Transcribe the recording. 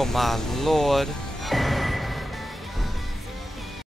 Oh my lord.